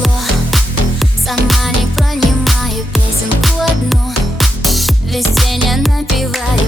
пришло Сама не понимаю песенку одну. Весь день я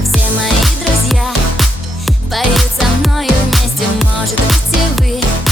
Все мои друзья. Поют со мною вместе Может быть и вы.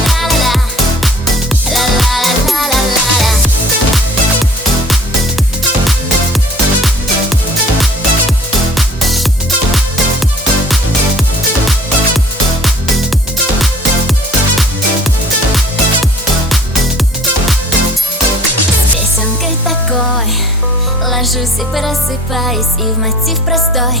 Сыпь, рассыпаясь и в мотив простой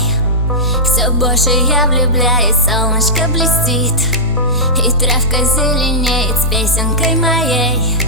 Все больше я влюбляюсь, солнышко блестит. И травка зеленеет с песенкой моей.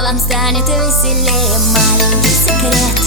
Вам станет веселее маленький секрет.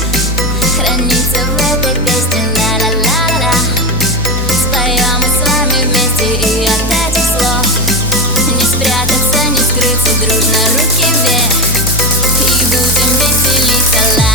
Хранится в этой песне ла-ла-ла-ла-ла. Споем мы с вами вместе и от этих слов. Не спрятаться, не скрыться, дружно руки вверх. И будем веселиться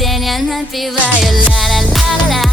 день я напеваю ла-ла-ла-ла-ла